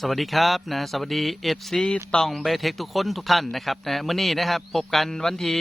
สวัสดีครับนะสวัสดีเอฟซีตองเบเทคทุกคนทุกท่านนะครับนะเมื่อนี้นะครับพบกันวันที่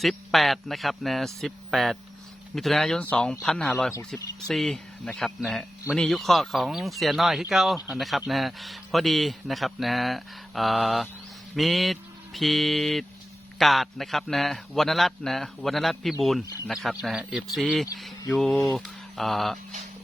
18นะครับนะ18 มิถุนายน 2564นะครับนะเมื่อนี้ยุคข้อของเสียน้อยคือเก้านะครับนะพอดีนะครับนะมีพีกาดนะครับนะวรรณรัตน์นะวรรณรัตน์พิบูลนะครับนะเอฟซีอยู่เ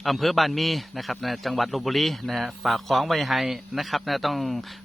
อำเภอบานมีนะครับนะจังหวัดลบบุรีนะฮะฝากของไว้ให้นะครับนะต้อง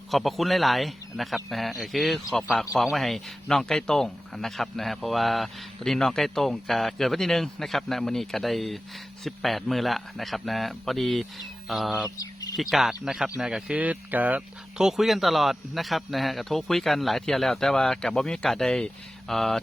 ขอบพระคุณหลาย ๆ นะครับนะฮะก็คือขอฝากของไว้ให้น้องใกล้โต้งนะครับนะฮะเพราะว่าตอนนี้น้องใกล้โต้งก็เกิดวันที่หนึ่งนะครับนะมื้อนี้ก็ได้ 18 มือละนะครับนะพอดีเอ่อพิกาดนะครับนะก็คือก็โทรคุยกันตลอดนะครับนะฮะก็โทรคุยกันหลายเทียแล้ว แต่ว่ากับบ่มีโอกาสได้เอ่อ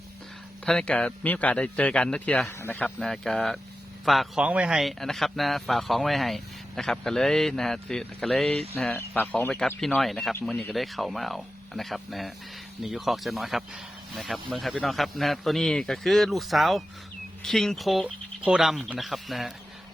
ท่านก็มีโอกาสได้เจอกันนักเทียนะครับนะก็ ฝากของไว้ให้นะครับนะฝากของไว้ให้นะครับก็เลยนะฮะคือก็เลยนะฮะฝากของไปกับพี่น้อยนะครับมื่อนี้ก็ได้เข้ามาเอานะครับนะฮะนี่อยูคอกเจ้าน้อยครับนะครับเมืองครับพี่น้องครับนะฮะตัวนี้ก็คือลูกสาวคิงโพโพดำนะครับนะฮะ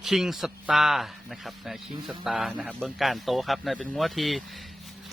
คิงสตาร์นะครับนะคิงสตาร์นะครับเบื้องการโตครับนะเป็นงัวที่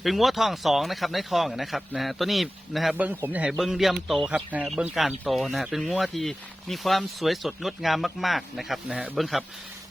เป็นงัวทองสองนะครับในทองนะครับนะฮะตัวนี้นะฮะเบิ้งผมจะให้เบิ้งเดี่ยมโตครับนะฮะเบิ้งการโตนะฮะเป็นงัวที่มีความสวยสดงดงามมากๆนะครับนะฮะเบิ้งครับ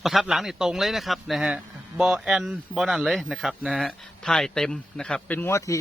ประทับหลังนี่ตรงเลยนะครับนะฮะบอแอนบอนั่นเลยนะครับนะฮะถ่ายเต็มนะครับ เป็นงัวที่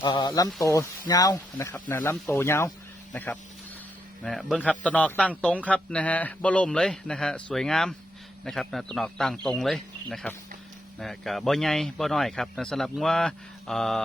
เอ่อลำโตเงานะครับนะลำโตเงานะครับนะฮะเบิ้งครับตนอกตั้งตรงครับนะฮะบ่ล่มเลยนะฮะสวยงามนะครับนะตนอกตั้งตรงเลยนะครับ นะกับบ่ใหญ่บ่น้อยครับนะสำหรับงัวเอ่อ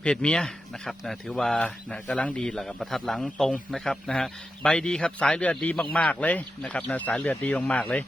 เพศเมียนะครับนะถือว่านะกำลังดีหลักประทัดหลังตรงนะครับนะฮะใบดีครับสายเลือดดีมากๆเลยนะครับนะสายเลือดดีมากๆเลย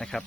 นะครับ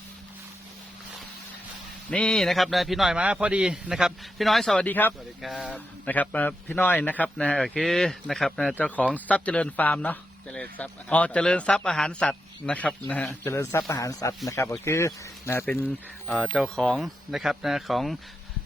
นี่นะครับนะพี่น้อยมาพอดีนะครับ พี่น้อยสวัสดีครับสวัสดีครับนะครับเอ่อพี่น้อยนะครับนะก็คือนะครับนะเจ้าของทรัพย์เจริญฟาร์มเนาะเจริญทรัพย์าหาอ๋อเจริญทรัพย์อาหารสัตว์นะครับนะฮะเจริญทรัพย์อาหารสัตว์นะครับก็คือ นะเป็นเอ่อเจ้าของนะครับนะของ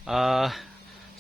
เอ่อ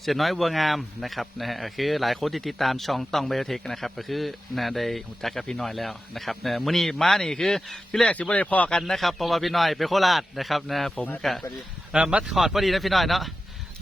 เสียน้อยวัวงามนะครับนะฮะก็คือหลายคนที่ติดตามช่องต้องไบโอเทคนะครับก็คือนะได้หูจักกับพี่น้อยแล้วนะครับนะมื้อนี้มานี่คือที่แรกสิบ่ได้พอกันนะครับเพราะว่าพี่น้อยไปโคราชนะครับนะผมกับพอดีเอ่อมัดคอร์ดพอดีนะพี่น้อยเนาะ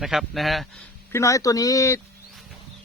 นะครับนะฮะพี่น้อยตัวนี้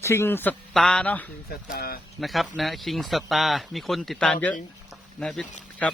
ชิงสตาร์เนาะคิงสตาร์นะครับนะคิงสตาร์มีคนติดตามเยอะ นะพี่ครับ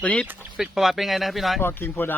ตัวนี้เป็นประวัติเป็นไงนะพี่น้อย พ่อคิงโพด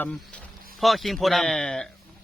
พ่อคิงำโพดแม่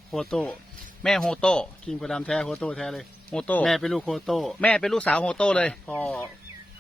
โฮโต้ำแม่โฮโต้คิงโพดำแท้โฮโต้แท้เลย โฮโต้แม่เป็นลูกโฮโต้แม่เป็นลูกสาวโฮโต้เลยพ่อ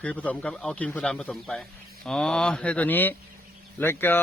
คือผสมกับเอาคิงโพดำผสมไป อ๋อใช่ตัวนี้ แล้วก็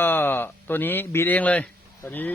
ตัวนี้บีดเองเลย ตอนนี้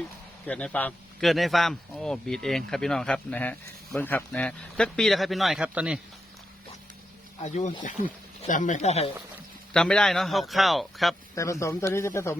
เกิดในฟาร์มเกิดในฟาร์มโอ้บีดเองครับพี่น้องครับนะฮะเบิ้งครับนะฮะสักปีแล้วครับพี่น้อยครับตอนนี้อายุจำจำไม่ได้ จำไม่ได้เนาะคร่าวๆครับ แต่ผสมตัวนี้จะผสม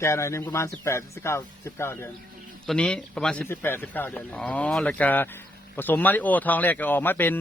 แก่หน่อยหนึงประมาณสิบแปดสิบเก้าสิบเก้าเดือนตัวนี้ประมาณสิบสิบแปดสิบเก้าเดือนอ๋อแล้วก็ผสมมาริโอทองแรกก็ออกมาเป็น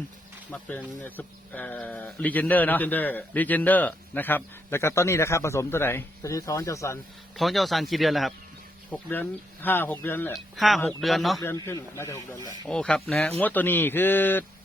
มาเป็นซุปเอ่อลีเจนเดอร์เนาะเจนเดอร์ลีเจนเดอร์นะครับแล้วก็ตอนนี้นะครับผสมตัวไหนตัวนี้ท้องเจ้าสันท้องเจ้าซันกี่เดือนแล้วครับ หกเดือนห้าหกเดือนแหละห้าหกเดือนเนอะเดือนขึ้นน่าจะหกเดือนแหละโอ้ครับนะฮะงวดตัวนี้คือ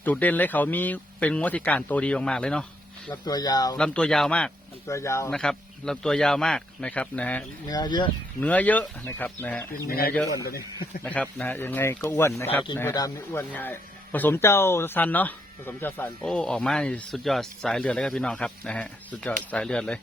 จุดเด่นเลยเขามีเป็นงวดที่การโตดีมากๆเลยเนาะ ลำตัวยาวลำตัวยาวมากลำตัวยาวนะครับลำตัวยาวมากนะครับนะฮะเนื้อเยอะเนื้อเยอะนะครับนะฮะกินเนื้เนื้ออเยอะอ้วนตัวนี้นะครับนะฮะยังไงก็อ้วนนะครับสายกินนะโคฮะดำนี่อ้วนง่ายผสมเจ้าซันเนาะผสมเจ้าสันโอ้ออกมานี่สุดยอดสายเลือดเลยครับพี่น้องครับนะฮะสุดยอดสายเลือดเลย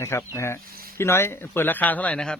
นะครับนะฮะพี่น้อยเปิดราคาเท่าไหร่นะครับ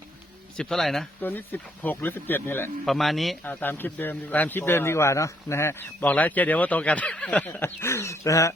สิบเท่าไหร่นะตัวนี้สิบหกหรือสิบเจ็ดนี่แหละ ประมาณนี้อ่าตามคลิปเดิมดีกว่าตามคลิปเดิมดีกว่าเนาะนะฮะบอกแล้วเจ๊เดี๋ยวว่าตรงกันนะฮะ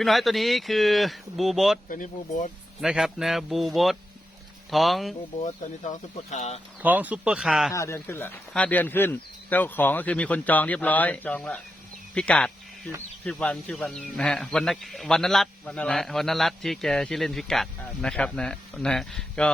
พี่น้อยตัวนี้คือบูโบสตัวนี้บูโบสนะครับนะบูโบสท้องบูโบสตัวนี้ท้องซุปเปอร์คาร์ท้องซุปเปอร์คาร์ห้าเดือนขึ้นแหละห้าเดือนขึ้น เจ้าของก็คือมีคนจองเรียบร้อยจองละพิกาดชื่อชื่อวันชื่อวันนะฮะวันนวันนรัตน์วรรณรัตน์นะฮะวันนรัตน์ที่แกชื่อเล่นพิกาดอ่านะครับพิกาดนะนะฮะก็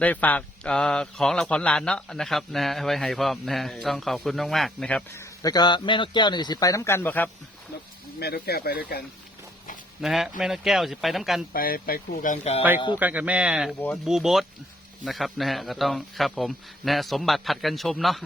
ได้ฝากเอ่อของเราขอนหลานเนาะนะครับนะฮะไว้ให้พร้อมนะฮะต้องขอบคุณมากๆนะครับ แล้วก็แม่นกแก้วเนี่ยสิไปน้ำกันบ่ครับแล้วแม่ลูกแก้วไปด้วยกัน นะฮะแม่นกแก้วสิไปน้ำกันไปไปคู่กันกับ ไปคู่กันกับแม่บูโบ๊ท บูโบสนะครับนะฮะสองตัวก็ต้องครับผมนะฮะสมบัติผัดกันชมเนาะ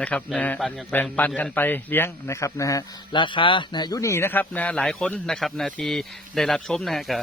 นะครับนะฮะแบ่งปันกันไปแบ่งปันกันไปเลี้ยงนะครับนะฮะราคานะฮะอยุนี่นะครับนะหลายคนนะครับนะที่ได้รับชมนะฮะกับ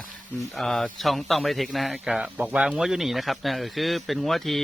เอ่อช่องต้องไบเทคนะฮะกับบอกว่างัวอยุนี่นะครับนะก็คือเป็นงัวที่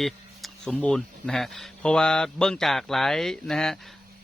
สมบูรณ์นะฮะเพราะว่าเบื้องจากหลายนะฮะ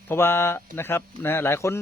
เพราะว่านะครับนะหลายคน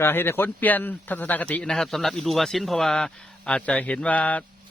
ก็เห็นหลายคนเปลี่ยนทัศนคตินะครับสำหรับอิดูวาซินเพราะว่าอาจจะเห็นว่า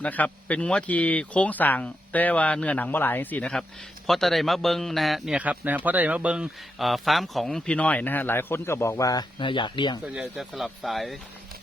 นะครับเป็นงัวที่โค้งสั่งแต่ว่าเนื้อหนังบ่หลายสินะครับเพราะแต่ได้มาเบิงนะฮะเนี่ยครับนะเพราะได้มาเบิงเอ่อฟาร์มของพี่น้อยนะฮะหลายคนก็บอกว่านะอยากเลี้ยงส่วนใหญ่จะสลับสาย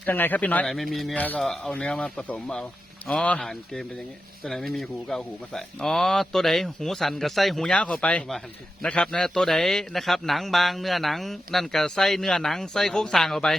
ยังไงครับพี่น้อยตัวไหนไม่มีเนื้อก็เอาเนื้อมาผสมเอา อ๋ออ่านเกมเป็นอย่างนี้ตัวไหนไม่มีหูก็เอาหูมาใส่อ๋อตัวใดหูสันก็ใส่หูยาวเข้าไปประมาณนะครับนะตัวใดนะครับหนังบางเนื้อหนังนั่นก็ใส่เนื้อหนังใส่โครงสร้างเข้าไป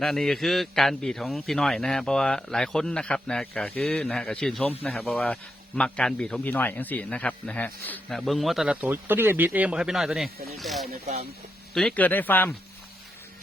นะนี่ก็คือการบีดของพี่น้อยนะฮะเพราะว่าหลายคนนะครับนะก็คือนะฮะก็ชื่นชมนะครับเพราะว่ามักการบีดของพี่น้อยอย่างสี่นะครับนะฮะนะเบิ้งว่าแต่ละตัวตัวนี้ก็บีดเองบ่ครับพี่น้อยตัวนี้ ตัวนี้ก็ในฟาร์มตัวนี้เกิดในฟาร์ม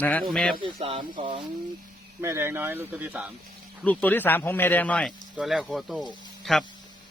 นะฮะลูกแม่ตัวที่สามของแม่แดงน้อยลูกตัวที่สาม ลูกตัวที่สามของแม่แดงน้อย ตัวแรกโคโต้ครับ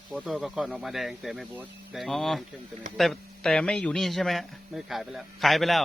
โคโต้ก็ค่อนออกมาแดงแต่ไม่โบดแดงอ๋อ แดงเข้มแต่ไม่โบดแต่แต่ไม่อยู่นี่ใช่ไหมฮะไม่ขายไปแล้วขายไปแล้ว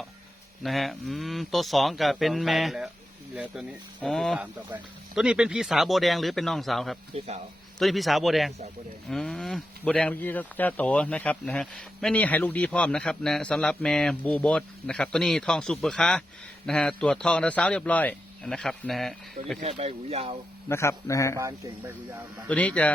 นะฮะอืมตัวสองก็เป็นแม่ ขายไปแล้วเหลือตัวนี้อ๋ตัวอที่สามต่อไปตัวนี้เป็นพี่สาวโบแดงหรือเป็นน้องสาวครับ พี่สาวตัวนี้พี่สาวโบแดง พี่สาวโบแดงอืมโบแดงเมื่อกี้เจ้าโตนะครับนะฮะแม่นี่ให้ลูกดีพร้อมนะครับนะสำหรับแม่บูโบสนะครับตัวนี้ทองซูเปอร์คาร์นะฮะตรวจทองนะสาวเรียบร้อย นะครับนะฮะตัวนี้แค่ใบหูยาวนะครับนะฮะบานเก่งใบหูยาวบานตัวนี้จะ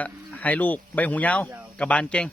ให้ลูกใบหูยาวยาวกับบานเก่ง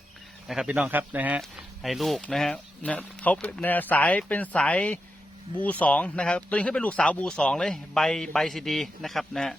นะครับพี่น้องครับนะฮะให้ลูกนะฮะนะเขานะสายเป็นสายบูสองนะครับตัวนี้เขาเป็นลูกสาวบูสองเลยใบใบซีดีนะครับนะฮะ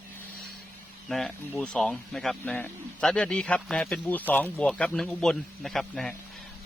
นะฮะบูสองนะครับนะฮะสายเลือดดีครับนะฮะเป็นบูสองบวกกับหนึ่งอุบลนะครับนะฮะ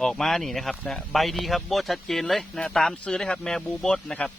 ออกมานี่นะครับนะใบดีครับโบสชัดเจนเลยนะตามซื้อเลยครับแม่บูโบสนะครับ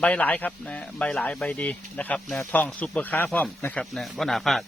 ใบหลายครับนะฮะใบหลายใบดีนะครับนะท่องซุปเปอร์ค้าพร้อมนะครับนะว่าหนาพลาด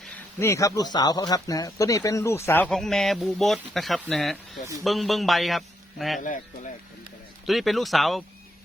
นี่ครับลูกสาวเขาครับนะฮะตัวนี้เป็นลูกสาวของแม่บูโบสนะครับนะฮะตัวที่เบิ้งเบิ้งใบครับนะฮะตัวแรกตัวแรกตัวแรกตัวนี้เป็นลูกสาว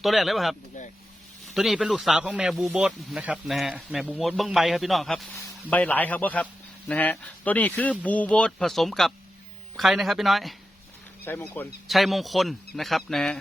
ตัวแรกเลยป่ะครับตัวแรกตัวนี้เป็นลูกสาวของแม่บูโบสนะครับนะฮะแม่บูโบสเบิ้งใบครับพี่น้องครับ ใบหลายครับว่าครับนะฮะตัวนี้คือบูโบสผสมกับใครนะครับพี่น้อยใช้มงคลชัยมงคลนะครับนะฮะ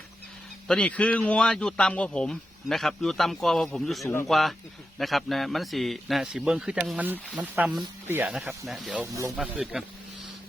ตัวนี้คืองัวอยู่ต่ำกว่าผม นะครับ อยู่ต่ำกว่าผมอยู่สูงกว่านะครับนะมันสีนะสีเบิ้งคือจังมันมันต่ำมันเตี้ยนะครับนะเดี๋ยวลงมาฟืดกัน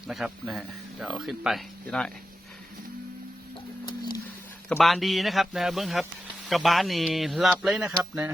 นะครับนะฮะเดี๋ยวเอาขึ้นไปพี่น้อยกระบาลดีนะครับนะเบิ้งครับ กระบาลนี่รับเลยนะครับนะ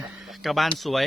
กระบาลสวย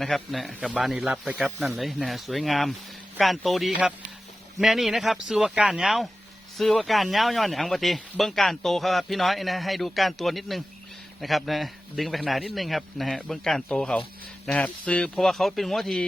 นะครับนะกระบาลนี่รับไปกับนั่นเลยนะสวยงามการโตดีครับ แม่นี่นะครับซื้อว่าการเงาวซื้อว่าการเงาวย้อนอย่างปกติเบิ้งการโตครับพี่น้อยนะให้ดูการตัวนิดนึง นะครับนะดึงไปขนาดนิดนึงครับนะฮะเบิ้งการโตเขานะครับซื้อเพราะว่าเขาเป็นหัวที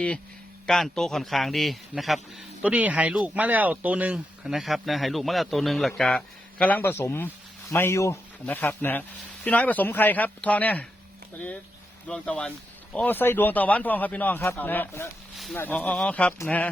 การโตค่อนข้างดีนะครับ ตัวนี้ให้ลูกมาแล้วตัวหนึ่งนะครับนะให้ลูกมาแล้วตัวหนึ่งหลักกะกำลังผสมไม่อยู่นะครับนะพี่น้อยผสมใครครับทองเนี่ยตัวนี้ดวงตะวันโอ้ไส้ดวงตะวันพร้อมครับพี่น้องครับเอานะรอบไปแล้วน่าจะอ๋ออ๋ออ๋อครับนะฮะ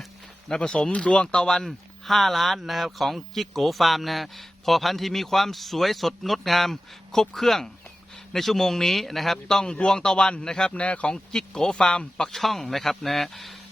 นะผสมดวงตะวัน5ล้านนะครับของจิกโกฟาร์มนะฮะพอพันธุ์ที่มีความสวยสดงดงามครบเครื่อง ในชั่วโมงนี้นะครับ ต้องดวงตะวันนะครับนะของจิกโกฟาร์มปักช่องนะครับนะ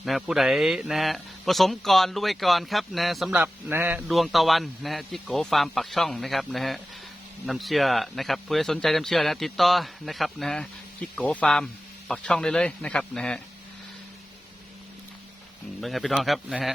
นะผู้ใดนะฮะผสมก่อนรวยก่อนครับนะสำหรับนะฮะดวงตะวันนะฮะจิกโกฟาร์มปักช่องนะครับนะฮะน้ำเชื่อนะครับผู้ใดสนใจน้ำเชื่อนะติดต่อนะครับนะฮะจิกโกฟาร์มปักช่องได้เลยนะครับนะฮะเป็นไงพี่น้องครับนะฮะ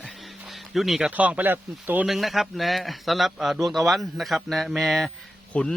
ยูนี่กับทองไปแล้วตัวหนึ่งนะครับนะสำหรับอ่อดวงตะวันนะครับนะแม่ขุน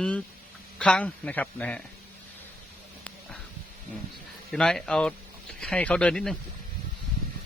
คลังนะครับนะฮะ พี่น้อยเอาให้เขาเดินนิดนึง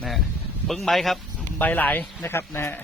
นะฮะเบิ้งใบครับ ใบหลายนะครับนะฮะ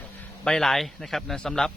ใบหลายนะครับนะสำหรับ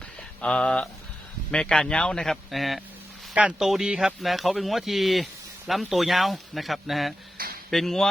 เอ่อแม่การเย้านะครับนะฮะการโตดีครับนะเขาเป็นงัวทีล้ำโตวยาวนะครับนะฮะเป็นงัว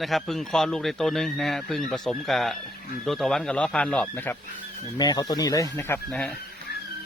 นะครับพึ่งคลอดลูกในตัวหนึ่งนะฮะพึ่งผสมกับโดตะวันกับล้อพานรอบนะครับ แม่เขาตัวนี้เลยนะครับนะฮะ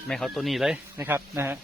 แม่เขาตัวนี้เลยนะครับนะฮะ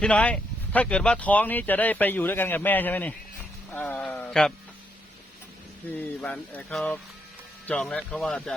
พี่น้อยถ้าเกิดว่าท้องนี้จะได้ไปอยู่ด้วยกันกับแม่ใช่ไหมนี่ ครับ ที่บ้านเอ่อเขาจองแล้วเขาว่าจะ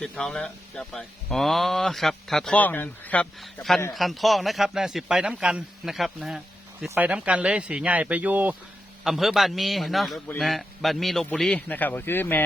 ติดท้องแล้วจะไป อ๋อ ครับถ้าท้อง ไปด้วยกันครับ กับคันแม่ คันท้องนะครับนะสิไปน้ำกันนะครับนะฮะสิไปน้ำกันเลยสีใหญ่ไปอยู่อำเภอบ้านมีเนาะบ้านมีลพบุรี นะฮะบ้านมีลบบุรีนะครับ ก็คือแม่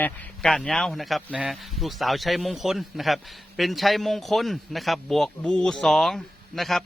การยาวนะครับนะฮะลูกสาวชัยมงคลนะครับ เป็นชัยมงคลนะครับ บวกบูสองนะครับ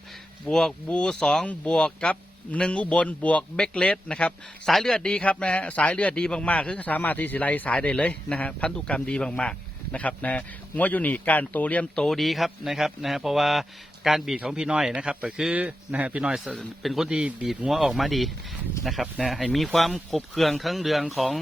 บวกบูสองบวกกับ หนึ่งอุบลบวกเบกเลสนะครับสายเลือดดีครับนะฮะสายเลือดดีมากๆคือสามารถที่สิไลสายได้เลยนะฮะพันธุกรรมดีมากๆนะครับนะฮะงัวยูนี่การโตเลี้ยมโตดีครับนะครับนะฮะเพราะว่าการบีดของพี่น้อยนะครับก็คือนะฮะพี่น้อยเป็นคนที่บีดงัวออกมาดีนะครับนะให้มีความครบเครื่องทั้งเรื่องของ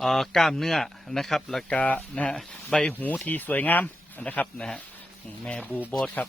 เอ่อกล้ามเนื้อนะครับแล้วก็นะฮะใบหูที่สวยงามนะครับนะฮะแม่บูโบสครับ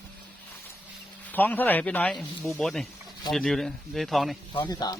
ท้องเท่าไหร่พี่น้อยบูโบสนี่ ยืนอยู่ในท้องนี่ท้องที่สาม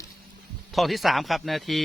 ทองที่สามครับนาที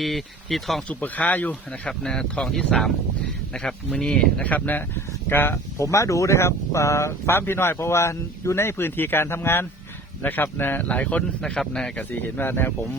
ที่ทองสุปเปอร์ค้าอยู่นะครับนะทองที่สามนะครับมือนี้นะครับนะก็ผมมาดูนะครับฟาร์มพี่น้อยเพราะว่าอยู่ในพื้นที่การทำงาน นะครับนะหลายคนนะครับนะก็สิเห็นว่านะผม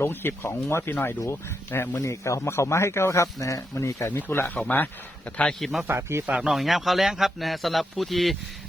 ลงคลิปของว่าพี่น้อยดูนะฮะมือนี้ก็มาเขามาให้เก้าครับนะฮะมือนี้ก็มิธุระเขามาก็ถ่ายคลิปมาฝากพี่ฝากน้องยามข้าวแรงครับนะฮะสำหรับผู้ที่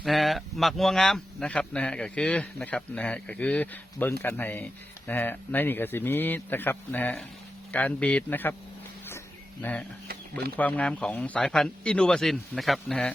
นะฮะมักงัวงามนะครับนะฮะก็คือนะครับนะฮะก็คือเบิ้งกันให้นะฮะในนี่ก็สิมีนะครับนะฮะการบีดนะครับนะฮะเบิ่งความงามของสายพันธุ์อินูบาซินนะครับนะฮะ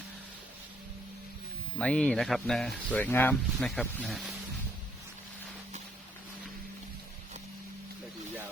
นี่นะครับนะสวยงามนะครับนะฮะ ได้ดียาว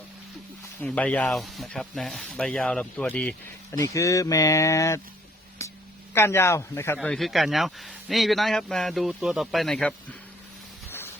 ใบยาวนะครับนะฮะใบยาวลำตัวดี อันนี้คือแม่ก้านยาวนะครับตัวนี้คือก้านยาว นี่พี่น้อยครับมาดูตัวต่อไปหน่อยครับ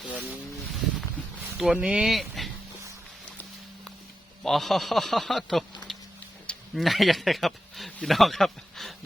ตัวนี้ตัวนี้ปอโถง่ายเลยครับพี่น้องครับ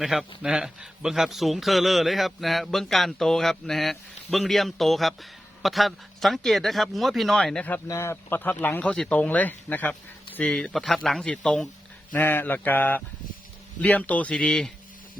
นะครับนะฮะเบิ้งครับสูงเทอเลอร์เลยครับนะฮะเบิ้งการโตครับนะฮะเบิ้งเรียมโตครับประทัดสังเกตนะครับงัวพี่น้อยนะครับนะประทัดหลังเขาสีตรงเลยนะครับ สีประทัดหลังสีตรงนะฮะแล้วก็เลี่ยมโตสีดี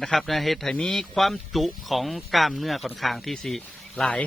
นะครับนะเฮ็ดให้มีความจุของกล้ามเนื้อค่อนข้างที่สีหลาย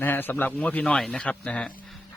นะฮะสำหรับงัวพี่น้อยนะครับนะฮะ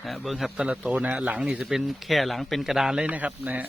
นะเบิ้งครับแตละโตวนะหลังนี่จะเป็นแค่หลังเป็นกระดานเลยนะครับนะฮะ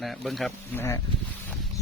นะเบิ้งครับนะฮะ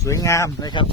สวยงามนะครับ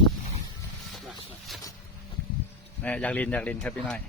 นะฮะอยากเรียนอยากเรียนครับพี่น้อย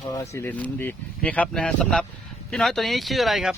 พราะว่าสิเรียนดีนี่ครับนะฮะสำหรับพี่น้อยตัวนี้ชื่ออะไรครับ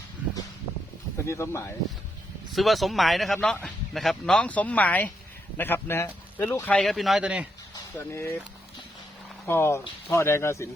ตัวนี้สมหมาย ซื้อว่าสมหมายนะครับเนาะนะครับ น้องสมหมายนะครับนะฮะเป็นลูกใครครับพี่น้อยตัวนี้ตัวนี้พ่อพ่อแดงกระสิน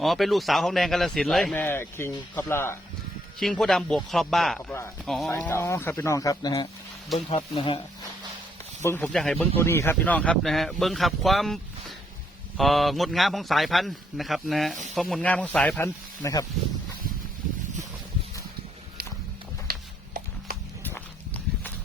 อ๋อเป็นลูกสาวของแดงกาลสินธุ์เลย แม่คิงคอบล่าชิงโพธิ์ดำบวกครอบบ้าคอบล่าอ๋อสายเก่าครับพี่น้องครับนะฮะเบิ้งครับนะฮะเบิ้งผมอยากให้เบิ้งตัวนี้ครับพี่น้องครับนะฮะเบิ้งครับความเอ่องดงามของสายพันธุ์นะครับนะฮะความงดงามของสายพันธุ์นะครับ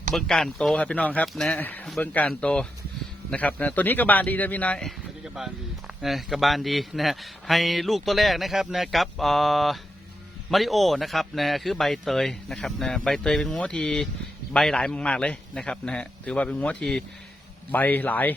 เบิ้งการโตครับพี่น้องครับนะฮะเบิ้งการโตนะครับนะตัวนี้กระบาลดีนะพี่น้อยตัวนี้กระบาลดีเอ่อกระบาลดีนะฮะให้ลูกตัวแรกนะครับนะกับเอ่อมาริโอนะครับนะคือใบเตยนะครับนะใบเตยเป็นงัวที่ใบหลายมากๆเลยนะครับนะฮะถือว่าเป็นงัวที่ใบหลาย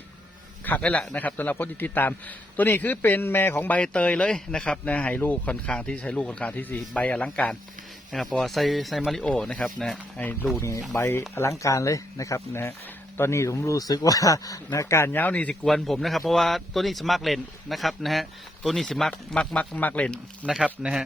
ขักได้แหละนะครับสำหรับคนที่ติดตาม ตัวนี้คือเป็นแม่ของใบเตยเลยนะครับนะให้ลูกค่อนข้างที่ใช้ลูกค่อนข้างที่สีใบอลังการ นะครับเพราะว่าใส่ใส่มาริโอนะครับนะให้ลูกนี่ใบอลังการเลยนะครับนะตอนนี้ผมรู้สึกว่านะการย้าวนี่สิกวนผมนะครับ เพราะว่าตัวนี้สมักเล่นนะครับนะฮะตัวนี้สิมักมักมักมักเล่นนะครับนะฮะ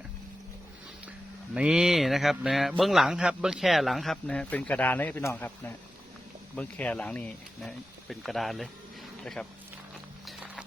นี่นะครับนะฮะเบื้องหลังครับ เบื้องแค่หลังครับนะฮะเป็นกระดานเลยพี่น้องครับนะเบื้องแค่หลังนี่นะเป็นกระดานเลยนะครับ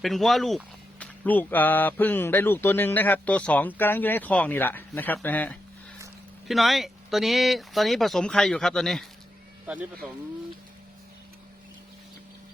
เป็นหัวลูกลูกเอ่อพึ่งได้ลูกตัวหนึ่งนะครับ ตัวสองกำลังอยู่ในท้องนี่แหละนะครับนะฮะ พี่น้อยตัวนี้ตอนนี้ผสมใครอยู่ครับตอนนี้ ตอนนี้ผสม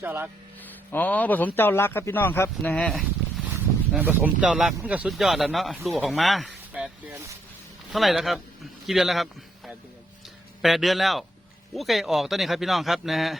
เจ้ารักอ๋อผสมเจ้ารักครับพี่น้องครับนะฮะนะผสมเจ้ารักมันก็สุดยอดแล้วเนาะลูกออกมาแปดเดือน เท่าไหร่แล้วครับ กี่เดือนแล้วครับแปดเดือนแปดเดือนแล้วอู้ไก่ออกตัวนี้ครับพี่น้องครับนะฮะ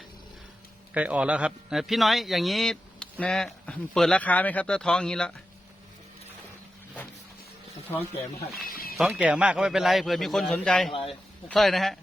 ไก่ออกแล้วครับนะพี่น้อยอย่างนี้นะฮะเปิดราคาไหมครับถ้าท้องอย่างนี้แล้วท้องแก่มาก ท้องแก่มากก็ไม่เป็นไรเผื่อมีคนสนใจอัตรายเท่าไหร่นะฮะ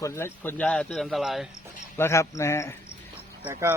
คนเล็กคนยายอาจจะอันตราย แล้วครับนะฮะแต่ก็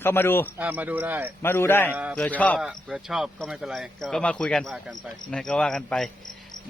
เข้ามาดู อ่ามาดูได้มาดูได้เผื่อชอบ ว่าเผื่อชอบก็ไม่เป็นไรก็มาคุยกัน ว่ากันไปนะก็ว่ากันไป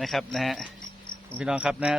นะครับนะฮะพี่น้องครับนะ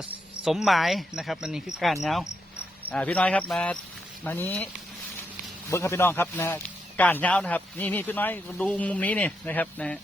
สมหมายนะครับอันนี้คือการเงาอ่าพี่น้อยครับมามานี้เบิ้งครับพี่น้องครับนะการเงานะครับ นี่นี่พี่น้อยดูมุมนี้นี่นะครับนะฮะ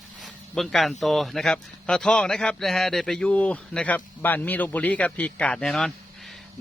เบิ้งการโตนะครับถ้าท้องนะครับนะฮะได้ไปอยู่นะครับบ้านมีโรบุรีกับพีกาดแน่นอน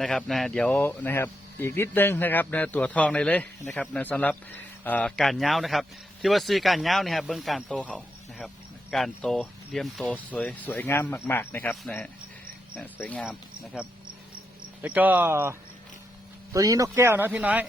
นะครับนะเดี๋ยวนะครับอีกนิดนึงนะครับนะตัวทองได้เลยนะครับนะสำหรับการเงานะครับ ที่ว่าซื้อการเงาเนี่ยครับเบิ้องการโตเขานะครับ การโตเลี่ยมโตสวยสวยงามมาก ๆนะครับนะฮะสวยงามนะครับ แล้วก็ตัวนี้นกแก้วนะพี่น้อย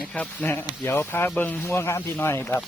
นะครับนะฮะเดี๋ยวพาเบิ้งง่วงงามพี่น้อยแบบ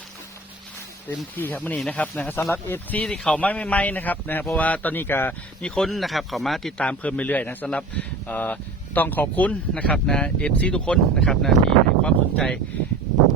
เต็มที่ครับมื่อนี้นะครับนะสำหรับเอฟซีที่เขาไม่ไม่ไม่นะครับนะครับเพราะว่าตอนนี้ก็มีคนนะครับเขามาติดตามเพิ่มไปเรื่อยนะสำหรับต้องขอบคุณนะครับนะเอฟซีทุกคนนะครับนะที่ให้ความสนใจ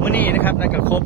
มื่อนี้นะครับนะก็ครบ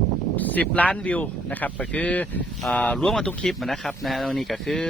10 ล้านวิวนะครับก็คือเอ่อรวมกันทุกคลิปนะครับนะวันนี้ก็คือ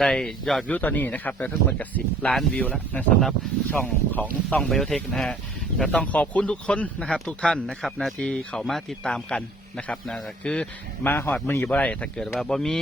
ได้ยอดวิวตอนนี้นะครับนะทั้งหมดกับ10 ล้านวิวแล้วนะสำหรับช่องของต้องไบโอเทคนะฮะก็ต้องขอบคุณทุกคนนะครับทุกท่านนะครับนาที่เขามาติดตามกัน นะครับนะก็คือมาหอดมือนีบ่ได้ถ้าเกิดว่าบ่มี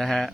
นะฮะ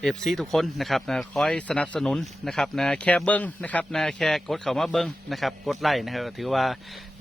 เอฟซีทุกคนนะครับนะคอยสนับสนุนนะครับนะแค่เบิ้งนะครับนะแค่กดเข้ามาเบิ้งนะครับกดไลค์นะครับก็ถือว่า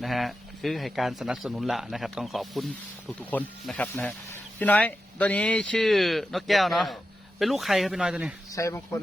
นะฮะคือให้การสนับสนุนละนะครับ ต้องขอบคุณทุกๆคนนะครับนะฮะพี่น้อยตัวนี้ชื่อนกแก้วเนาะเป็นลูกใครครับพี่น้อยตัวนี้ชัยมงคล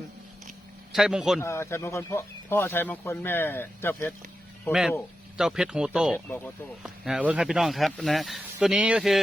ชัยมงคลเอ่อชัยมงคลพ่อพ่อชัยมงคลแม่เจ้าเพชรโฟแม่โต้ เจ้าเพชรโฮโต้บอกโฟโต้นะฮะเบิ้งครับพี่น้องครับนะฮะตัวนี้ก็คือ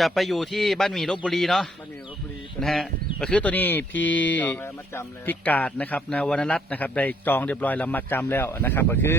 จะไปอยู่ที่บ้านหมีลบบุรีเนาะมันมีรถบุรีนะฮะก็คือตัวนี้พี่จองแล้วมาจำแล้วพิกาดนะครับนะวรรณรัตน์นะครับได้จองเรียบร้อยแล้วมาจำแล้วนะครับ ก็คือ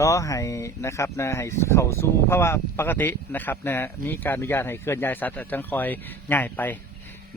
ล้อให้นะครับนะให้เข้าสู่เพราะว่าปกตินะครับนะมีการอนุญาตให้เคลื่อนย้ายสัตว์จังคอยง่ายไป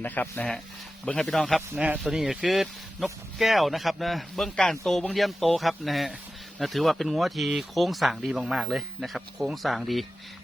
นะครับนะฮะเบิ้งครับพี่น้องครับนะฮะตัวนี้ก็คือนกแก้วนะครับนะเบิ้งการโตเบิ้งเดียมโตครับนะฮะ นะถือว่าเป็นงัวที่โค้งสร้างดีมากๆเลยนะครับ โค้งสร้างดี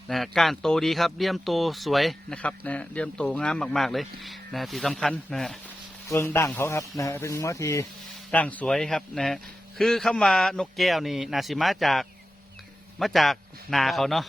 นะฮะก้านโตดีครับเลี่ยมโตสวยนะครับนะฮะเลี่ยมโตงามมากๆเลยนะฮะที่สำคัญนะฮะเบื้องดังเขาครับนะฮะเป็นงัวที่ดังสวยครับนะฮะคือคำว่านกแก้วนี่นาสิมาจากมาจากนาเขาเนาะ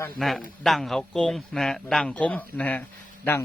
ดังนะฮะเก่งดังเขาโกงนะฮะดังคมนะฮะดัง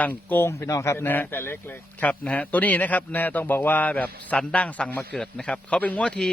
ดังโกงพี่น้องครับเป็นนะฮะตั้งแต่เล็กเลยครับนะฮะตัวนี้นะครับนะฮะต้องบอกว่าแบบสันดั้งสั่งมาเกิดนะครับเขาเป็นงัวที่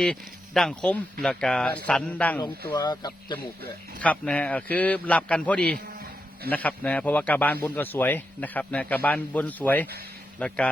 ดั้งคมแล้วก็สันดั้งลงตัวกับจมูกด้วยครับนะฮะคือหลับกันพอดีนะครับนะเพราะว่ากระบาลบนก็สวยนะครับนะกระบาลบนสวย แล้วก็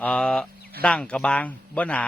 เอ่อดั้งกระบางบ่หนา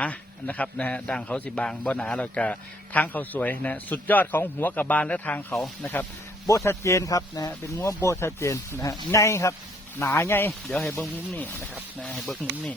นะครับนะฮะดั้งเขาสิบางบ่หนาแล้วก็ทางเขาสวยนะสุดยอดของหัวกระบาลและทางเขานะครับโบชัดเจนครับนะฮะเป็นงัวโบชัดเจนนะฮะไงครับ หนาไงเดี๋ยวให้เบิ้งมุมนี้นะครับนะให้เบิ้งมุมนี้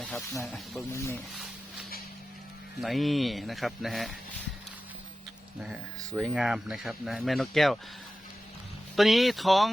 นะครับนะเบิ้งมุมนี้นี่นะครับนะฮะนะฮะสวยงามนะครับนะแม่นกแก้ว ตัวนี้ท้อง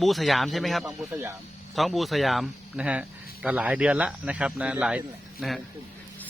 บูสยามใช่ไหมครับบางบุสยาม ท้องบูสยามนะฮะก็หลายเดือนละนะครับ นะหลายนะฮะ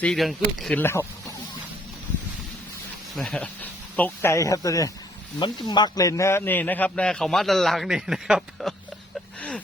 สี่เดือนก็ขึ้นแล้วนะฮะตกใจครับตัวนี้มันมักเล่นนะฮะนี่นะครับนะเขามาด้านหลังนี่นะครับ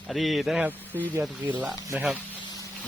อันนี้นะครับสี่เดือนขึ้นละนะครับ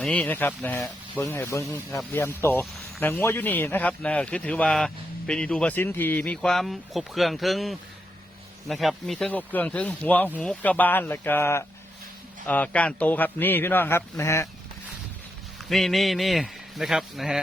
นี่นะครับนะฮะเบิ้งให้เบิ้งครับเรียมโตนางงัวอยู่นี่นะครับนะคือถือว่าเป็นอีดูบาซินที่มีความครบเครื่องถึงนะครับ มีทั้งครบเครื่องถึงหัวหูกระบาลแล้วก็การโตครับนี่พี่น้องครับนะฮะนี่นี่นี่นะครับนะฮะ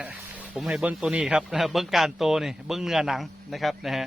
ผมให้เบิ้งตัวนี้ครับนะฮะเบิ้งการโตนี่เบิ้งเนื้อหนังนะครับนะฮะ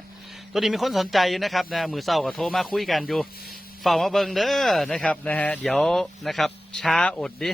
ตัวนี้มีคนสนใจอยู่นะครับนะมือเศร้าก็โทรมาคุยกันอยู่ ฝามาเบิงเด้อนะครับนะฮะเดี๋ยวนะครับ ช้าอดดิ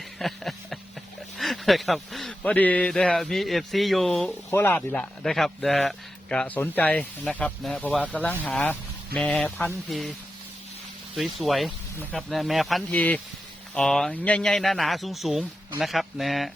นะครับพอดีนะฮะมีเอฟซีอยู่โคราชอีละนะครับนะฮะก็สนใจนะครับนะฮะเพราะว่ากำลังหาแม่พันธุ์ทีสวยๆนะครับนะแม่พันธุ์ทีอ๋อใหญ่ๆหนาๆสูงๆนะครับนะฮะ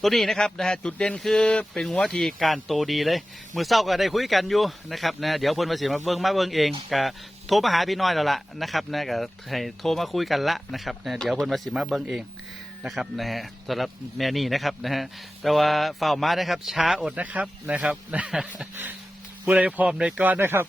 ตัวนี้นะครับนะฮะจุดเด่นคือเป็นงัวทีการโตดีเลย มือเศร้าก็ได้คุยกันอยู่นะครับนะเดี๋ยวเพนมาเสียมาเบิ่งมาเบิ่งเองกะ โทรมาหาพี่น้อยแล้วล่ะนะครับนะก็ให้โทรมาคุยกันละนะครับนะเดี๋ยวเพนมาสิมาเบิ่งเองนะครับนะฮะสำหรับแม่นี่นะครับนะฮะแต่ว่าเฝ้ามานะครับ ช้าอดนะครับนะครับผู้ใดพร้อมใดก้อนนะครับ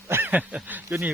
อยู่นี่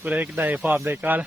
ผู้ใดใดพร้อมใดก้อน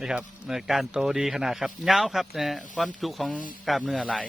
นะครับการโตดีขนาดครับเงาครับนะฮะความจุของกล้ามเนื้อหลาย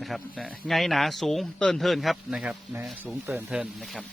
นะครับนะไงหนาสูงเตินเทินครับนะครับนะสูงเตินเทินนะครับ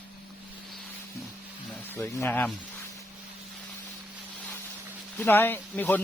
สวยงาม พี่น้อยมีคน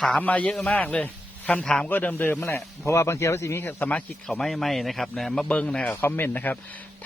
ถามมาเยอะมากเลยคำถามก็เดิมๆนั่นแหละเพราะว่าบางทีว่าสิมีสมาชิกเขาไม่ไม่นะครับนะมาเบิ้งนะครับคอมเมนต์นะครับ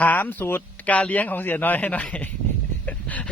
ถามสูตรการเลี้ยงของเสียน้อยให้หน่อย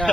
ก็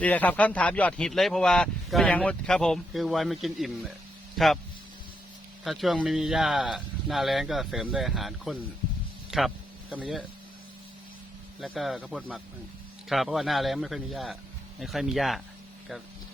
นี่แหละครับคำถามยอดฮิตเลยเพราะว่าก็เป็นอย่างว่าครับผม คือวัยมันกินอิ่มเนี่ยครับ ถ้าช่วงไม่มีหญ้าหน้าแรงก็เสริมด้วยอาหารข้นครับ ก็ไม่เยอะ แล้วก็ข้าวโพดหมักครับเพราะว่าหน้าแรงไม่ค่อยมีหญ้าไม่ค่อยมีหญ้าก็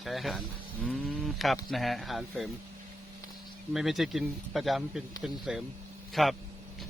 ใช้อาหารอืมครับนะฮะอาหารเสริม ไม่ไม่ใช่กินประจำเป็นเป็นเสริมครับ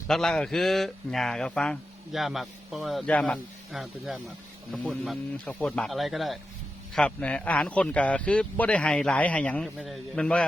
หลักๆก็คือหญ้ากับฟาง หญ้าหมัก เพราะว่าหญ้าหมักอ่าเป็นหญ้าหมักข้าวโพดหมัก อืข้าวโพดหมักอะไรก็ได้ครับนะฮะอาหารคนก็คือบ่ได้ให้หลายให้หยังก็ไม่ได้เยอะมันว่า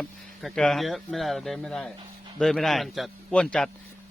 ก็กินเยอะไม่ได้เราเดินไม่ได้เดินไม่ได้ มันจัดอ้วนจัด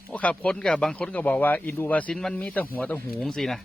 โอ้ครับคนกับบางคนก็บอกว่าอินดูวาซินมันมีแต่หัวแต่หูสินะ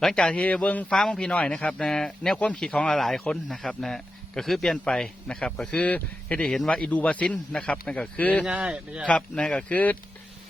หลังจากที่เบิ้งฟ้าของพี่น้อยนะครับนะแนวความคิดของหลายๆคนนะครับนะ ก็คือเปลี่ยนไปนะครับก็คือให้ได้เห็นว่าอินดูวาซินนะครับนั่นก็คือง่ายไม่ยากครับนั่นก็คือ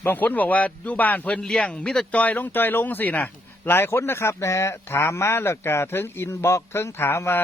บางคนบอกว่าอยู่บ้านเพิ่นเลี้ยงมิตรจอยลงจอยลงสินะหลายคนนะครับนะฮะถามมาแล้วก็เทิงอินบอกเทิงถามว่า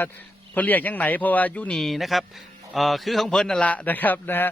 เพิ่นเลี้ยงยังไหนเพราะว่าอยู่นี่นะครับเอ่อคือของเพิ่นนั่นละนะครับนะฮะ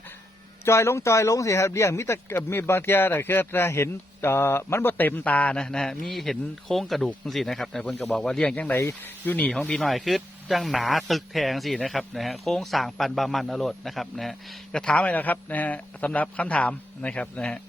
จอยลงจอยลงสิครับเลี้ยงมิตรมีบางทีแต่คือจะเห็นเอ่อมันบ่เต็มตานะนะฮะมีเห็นโครงกระดูกสินะครับแต่เพิ่นก็บอกว่าเลี้ยงจังไดอยู่นี่ของพี่น้อยคือ จังหนาตึกแทงสินะครับนะฮะโครงสางปันบามันอรดนะครับนะฮะก็ถามไปแล้วครับนะฮะสำหรับคำถามนะครับนะฮะ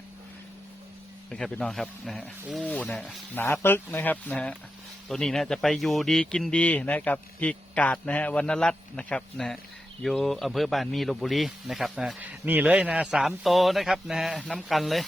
เป็นครับพี่น้องครับนะฮะอู้นะฮะหนาตึกนะครับนะฮะตัวนี้นะจะไปอยู่ดีกินดีนะครับพี่กาดนะฮะวรรณรัตน์นะครับนะฮะอยู่อำเภอบ้านมีลบบุรีนะครับนะนี่เลยนะสามโตนะครับนะฮะน้ำกันเลย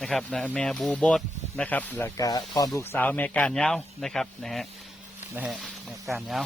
นะครับนะแม่บูโบดนะครับแล้วก็พร้อมลูกสาวแม่การยาวนะครับนะฮะนะฮะแม่การยาว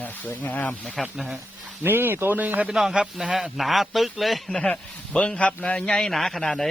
นะสวยงามนะครับนะฮะนี่ตัวหนึ่งครับพี่น้องครับนะฮะหนาตึกเลยนะฮะเบิ้งครับนะใหญ่หนาขนาดไหน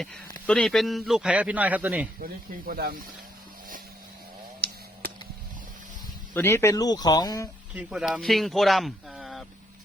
ตัวนี้เป็นลูกไผ่ครับพี่น้อยครับตัวนี้ ตัวนี้คิงโพดตัวนี้เป็นลูกของำคิงโพดำคิงโพดอ่า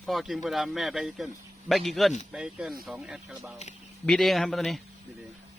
พ่อคิงโพดำแม่แบเกิลำแบ็กกิเกิลแบเกิลของแอดคาราบาว บีดเองครับตัวนี้ดีดี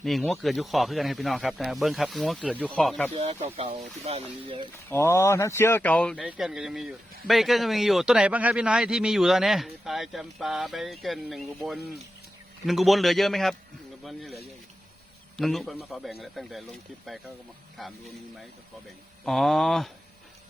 นี่งัวเกิดอยู่คอกคือกันครับพี่น้องครับนะเบิ้งครับงัวเกิดอยู่คอกครับเชื้อเก่าๆที่บ้านมันมีเยอะอ๋อนั้นเชื้อเก่าแบเกิลก็ยังมีอยู่เบเกิลก็มีอยู่ตัวไหนบ้างครับพี่น้อยที่มีอยู่ตอนนี้มีพายจำปาแบเกิลหนึ่งอุบลหนึ่งกุบลเหลือเยอะไหมครับหนึ่งอุบลนี่เหลือเยอะหนึ่งมีคนมาขอแบ่งแล้วตั้งแต่ลงคลิปไปเขาก็มาถามดูมีไหมก็ขอแบ่งอ๋อ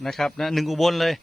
นะครับนะหนึ่งกุบลเลย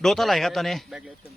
โดสเท่าไหร่ครับตอนนี้แบกเล็กกั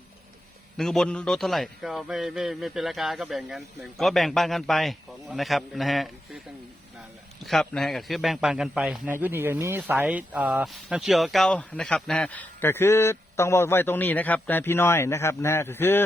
นหนึ่งกุบลโดสเท่าไหร่ ก็ไม่ไม่ไม่เป็นราคาก็แบ่งกันหนึ่งก็แบ่งปันกันไปของนะครับนะฮะของซื้อตั้งนานแล้ว ครับนะฮะก็คือแบ่งปันกันไปนะยุคนี้ก็มีสายเอ่อน้ำเชื่อเก่านะครับนะฮะก็คือต้องบอกไว้ตรงนี้นะครับนะพี่น้อยนะครับนะฮะก็คือ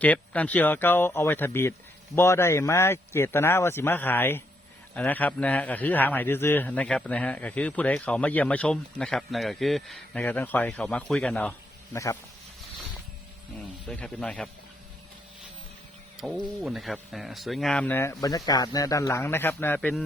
เก็บน้ำเชื่อเก่าเอาไว้ทะบีดบ่ได้มาเจตนาว่าสิมาขายนะครับนะฮะก็คือหาใหม่ซื้อๆนะครับนะฮะก็คือผู้ใดเขามาเยี่ยมมาชมนะครับนะก็คือนะครับต้องคอยเขามาคุยกันเอานะครับ อืมเชิญครับพี่น้อยครับโอ้นะครับนะสวยงามนะบรรยากาศนะด้านหลังนะครับนะเป็น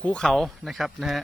ภูเขานะครับนะฮะ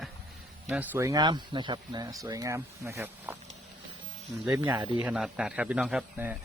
นะสวยงามนะครับนะสวยงามนะครับเล่มหยาดีขนาดหนาดครับพี่น้องครับนะฮะ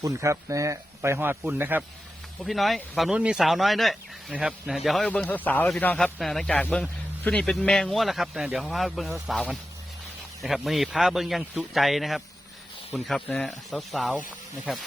พุ่นครับนะฮะไปหอดพุ่นนะครับโอ้พี่น้อยฝั่งนู้นมีสาวน้อยด้วยนะครับนะเดี๋ยวเขาไปเบิ้งสาวๆพี่น้องครับนะหลังจากเบิ้งชุดนี้เป็นแมงงัวแล้วครับนะเดี๋ยวเขาพาไปเบิ้งสาวๆกันนะครับมีพาเบิ้งยังจุใจนะครับ คุณครับนะฮะสาวๆนะครับ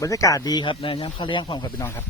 บรรยากาศดีครับนะย้ำข้าเลี้ยงพร้อมครับพี่น้องครับ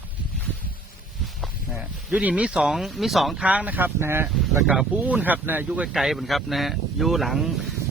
นะฮะอยู่นี่มีสองมีสองทางนะครับนะฮะแล้วก็ปูนครับนะอยู่ไกลๆเหมือนครับนะฮะอยู่หลัง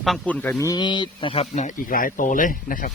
ฟังปุ่นกับมีนะครับนะอีกหลายโตเลยนะครับ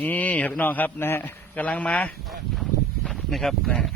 นี่ครับพี่น้องครับนะฮะกำลังมานะครับนะฮะ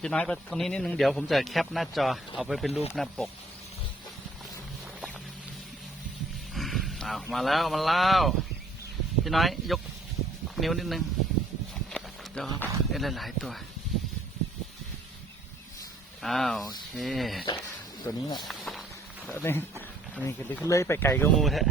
พี่น้อยไปตรงนี้นิดนึงเดี๋ยวผมจะแคปหน้าจอเอาไปเป็นรูปหน้าปกอ้าวมาแล้วมาแล้วพี่น้อยยกนิ้วนิดนึงเดี๋ยวครับเอ็นหลายๆตัวอ้าวโอเค ตัวนี้แหละตัวนี้ตัวนี้ก็เลยไปไกลก็มูแท้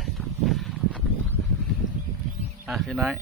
อะพี่น้อย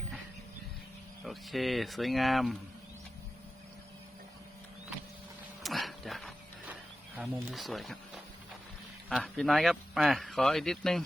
โอเค สวยงามจะหามุมที่สวยครับ อะ พี่น้อยครับมาขออีกนิดนึง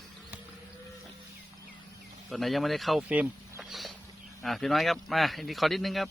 ตัวไหนยังไม่ได้เข้าเฟรมอะ พี่น้อยครับมาอีกนิดขอนิดนึงครับ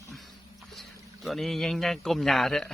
ตัวนี้ยังยังกลมหยาเถอะ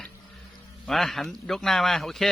มาหันยกหน้ามา โอเค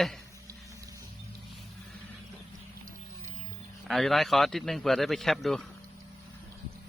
อะพี่น้อยขอนิดนึงเผื่อได้ไปแคปดู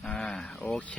อ่าโอเค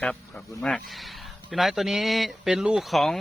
ครับขอบคุณมาก พี่น้อยตัวนี้เป็นลูกของ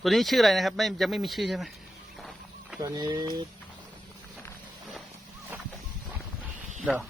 ตัวนี้ชื่ออะไรนะครับ ไม่ยังไม่มีชื่อใช่ไหมตัวนี้เดี๋ยว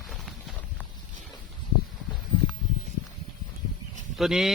ตัวนี้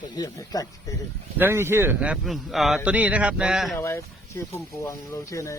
ตัวนี้ยังไม่ตั้งชื่อยังไม่มีชื่อนะครับเอ่อตัวนี้นะครับนะผมชื่อเอาไว้ชื่อพุ่มพวงลงชื่อใน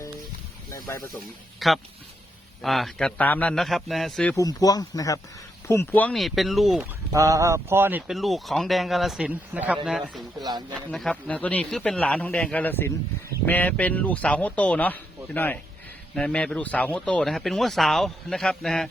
ในใบผสมครับ อ่าก็ตามนั้นนะครับนะซื้อพุ่มพวงนะครับ พุ่มพวงนี่เป็นลูกเอ่อพ่อนี่เป็นลูกของแดงกาลสินธุ์นะครับนะสิงเป็นหลานกันะครับนะตัวนี้คือเป็นหลานของแดงกาลสินธุ์แม่เป็นลูกสาวโฮโตเนาะพี่น้อยนะแม่เป็นลูกสาวโฮโตนะครับเป็นหัวสาวนะครับนะฮะ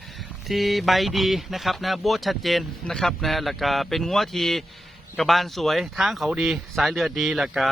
ที่ใบดีนะครับนะโบสชัดเจนนะครับนะแล้วก็เป็นงัวที่กระบาลสวยทางเขาดี สายเลือดดีแล้วก็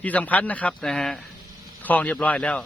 ที่สำคัญนะครับนะฮะทองเรียบร้อยแล้ว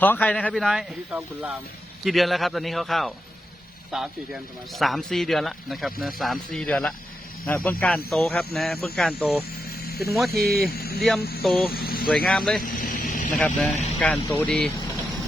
ท้องใครนะครับพี่น้อยที่ต้องคุณรามกี่เดือนแล้วครับ ตอนนี้คร่าวๆสามสี่เดือนประมาณสามสี่เดือนละนะครับนะสามสี่เดือนละนะเบื้องการโตครับนะเบื้องการโต เป็นงัวทีเลี่ยมโตสวยงามเลยนะครับนะการโตดี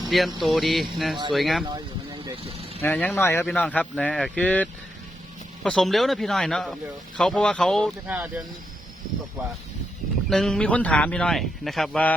เลี่ยมโตดีนะสวยงามน้อยอยู่มันยังเด็กอยู่นะยังน้อยครับพี่น้องครับนะคือผสมเร็วนะพี่น้อยเนาะผมร็วเขาเพราะว่าเขาสิบห้าเดือนกว่าหนึ่งมีคนถามพี่น้อยนะครับ ว่า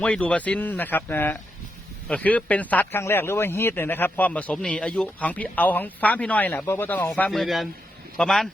มวยดูบาซินนะครับนะ ก็คือเป็นซัดครั้งแรกหรือว่าฮีทเนี่ยนะครับพร้อมผสมนี่อายุของพี่เอาของฟ้าร์มพี่น้อยแหละเพราะว่าต้องเอาของฟ้าร์มมือสี่เดือนประมาณ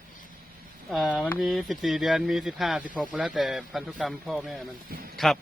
เอ่อมันมีสิบสี่เดือนมีสิบห้าสิบหกแล้วแต่พันธุกรรมพ่อแม่มัน ครับ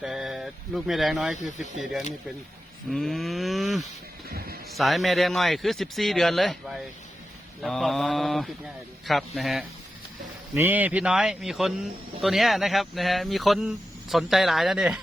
แต่ลูกแม่แดงน้อยคือสิบสี่เดือนนี่เป็นอืมสายแม่แดงน้อยคือสิบสี่เดือนเลยไวแล้วคลอดมาก็ต้องติดง่ายดีครับนะฮะนี่พี่น้อยมีคนตัวเนี้ยนะครับนะฮะมีคนสนใจหลายแล้วเนี่ย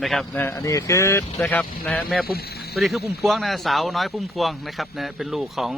นะครับนะอันนี้คือนะครับนะฮะแม่พุ่มตัวนี้คือพุ่มพวงนะสาวน้อยพุ่มพวงนะครับนะเป็นลูกของ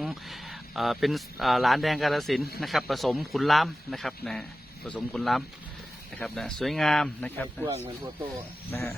เอ่อเป็นอ่าหลานแดงกาลสินธุ์นะครับ ผสมขุนล้ำนะครับนะผสมขุนล้ำนะครับนะสวยงามนะครับใบกว้างเหมือนโฟโต้นะฮะ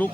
ลูก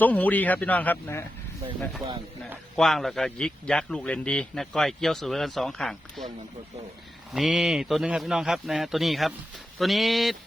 ทรงหูดีครับพี่น้องครับนะฮะ ใบมันกว้างนะกว้างแล้วก็ยิกยักษ์ลูกเลนดีนะก้อยเกี้ยวเสือกันสองข้าง กว้างเหมือนโฟโต้นี่ตัวหนึงครับพี่น้องครับนะฮะตัวนี้ครับ ตัวนี้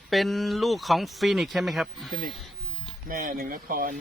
เป็นลูกของฟีนิกซ์ใช่ไหมครับฟินิก แม่หนึ่งนคร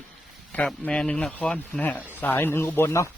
ครับแม่หนึ่งนครนะฮะสายหนึ่งอุบลเนาะ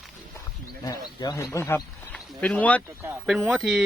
นะเดี๋ยวเห็นเพิ่งครับ เป็นงวดเป็นงัวที่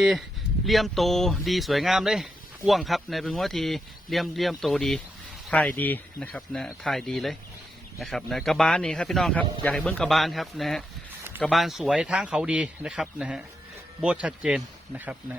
เลี่ยมโตดีสวยงามเลยกว้างครับนะเป็นงัวที่เลี่ยมเลี่ยมโตดีถ่ายดีนะครับนะถ่ายดีเลยนะครับนะกระบาลนี่ครับพี่น้องครับอยากให้เบิ้งกระบาลครับนะฮะกระบาลสวยทางเขาดีนะครับนะฮะโบสชัดเจนนะครับนะ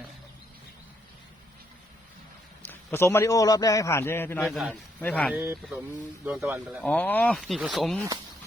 ผสมมาริโอรอบแรกไม่ผ่านใช่ไหมพี่น้อยไม่ผ่านไม่ผ่านตอผสมดวงตะวันไปแล้วอ๋อนี่ผสม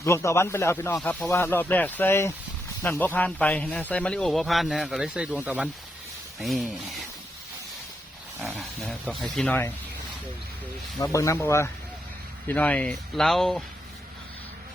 ดวงตะวันไปแล้วพี่น้องครับเพราะว่ารอบแรกใส่นั่นบ่ผ่านไปนะใส่มาริโอบ่ผ่านนะก็เลยใส่ดวงตะวันนี่อ่านะฮะต้องให้พี่น้อยมาเบิ่งน้ำเพราะว่าพี่น้อยเรา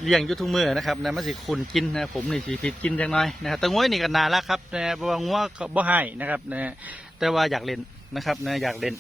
เลี้ยงอยุทุกมือนะครับนะมันสิคุณกินนะผมนี่สิผิดกินจังน้อยนะครับแต่ง้วยนี่ก็นาแล้วครับนะเพราะว่างัวก็บ่ให้นะครับนะแต่ว่าอยากเล่นนะครับนะอยากเล่น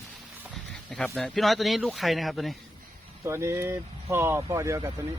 นะครับนะพี่น้อยตัวนี้ลูกใครนะครับตัวนี้ ตัวนี้พ่อพ่อเดียวกับตัวนี้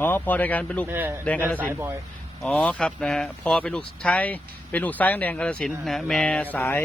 อ๋อพอในการเป็นลูกแม่แดงกาลสินแม่ธุ์สายบอยอ๋อครับนะฮะพอเป็นลูกชายเป็นลูกซ้ายของแดงกาลสินธุ์นะฮะแม่สาย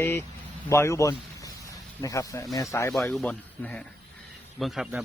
บอยอุบลนะครับนะแม่สายบอยอุบลนะฮะเบิ้งครับนะ